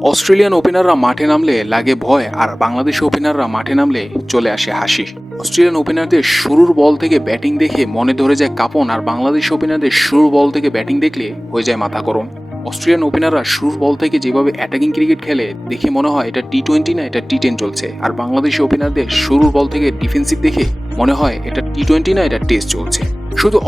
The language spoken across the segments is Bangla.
অস্ট্রেলিয়ান ওপেনাররা মাঠে নামলে লাগে ভয় আর বাংলাদেশি ওপেনাররা মাঠে নামলে চলে আসে হাসি। অস্ট্রেলিয়ান ওপেনারদের শুরুর বল থেকে ব্যাটিং দেখে মনে ধরে যায় কাপন আর বাংলাদেশি ওপেনারদের শুরুর বল থেকে ব্যাটিং দেখলে হয়ে যায় মাথা গরম অস্ট্রেলিয়ান ওপেনাররা শুরুর বল থেকে যেভাবে অ্যাটাকিং ক্রিকেট খেলে, দেখে মনে হয় এটা টি টোয়েন্টি না এটা টি টেন চলছে। আর বাংলাদেশি ওপেনারদের শুরুর বল থেকে ডিফেন্সিভ দেখে মনে হয় এটা টি টোয়েন্টি না এটা টেস্ট চলছে। শুধু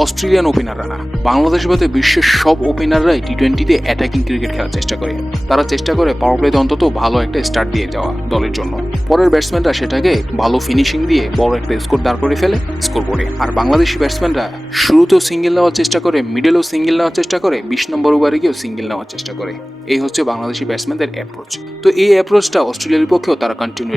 অস্ট্রেলিয়ান ওপেনাররা না বাংলাদেশ বাদে বিশ্বের সব ওপেনাররাই টি টোয়েন্টিতে অ্যাটাকিং ক্রিকেট খেলার চেষ্টা করে। তারা চেষ্টা করে পাওয়ার প্লেতে অন্তত ভালো একটা স্টার্ট দিয়ে যাওয়া দলের জন্য। পরের ব্যাটসম্যানরা সেটাকে ভালো ফিনিশিং দিয়ে বড় একটা স্কোর দাঁড় করে ফেলে স্কোর করে আর বাংলাদেশি ব্যাটসম্যানরা শুরুতেও সিঙ্গেল নেওয়ার চেষ্টা করে মিডলেও সিঙ্গেল নেওয়ার চেষ্টা করে, বিশ নম্বর ওভারে গিয়েও সিঙ্গেল নেওয়ার চেষ্টা করে। এই হচ্ছে বাংলাদেশি ব্যাটসম্যানদের অ্যাপ্রোচ তো এই অ্যাপ্রোচটা অস্ট্রেলিয়ার পক্ষেও তারা কন্টিনিউ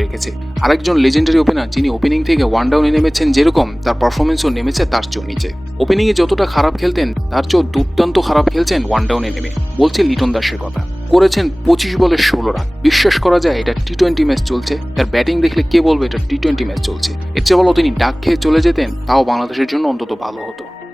রেখেছে। আরেকজন লেজেন্ডারি ওপেনার যিনি ওপেনিং থেকে ওয়ান ডাউনে নেমেছেন যেরকম, তার পারফরমেন্সও নেমেছে তার চেয়েও নিচে। ওপেনিংয়ে যতটা খারাপ খেলতেন, তার চেয়েও দুর্দান্ত খারাপ খেলছেন ওয়ান ডাউনে নেমে, বলছে লিটন দাসের কথা। করেছেন পঁচিশ বলের ষোলো রান। বিশ্বাস করা যায়, এটা টি টোয়েন্টি ম্যাচ চলছে। তার ব্যাটিং দেখলে কে বলবে, এটা টি টোয়েন্টি ম্যাচ চলছে। এর চেয়ে বলো তিনি ডাক খেয়ে চলে যেতেন, তাও বাংলাদেশের জন্য অন্তত ভালো হতো।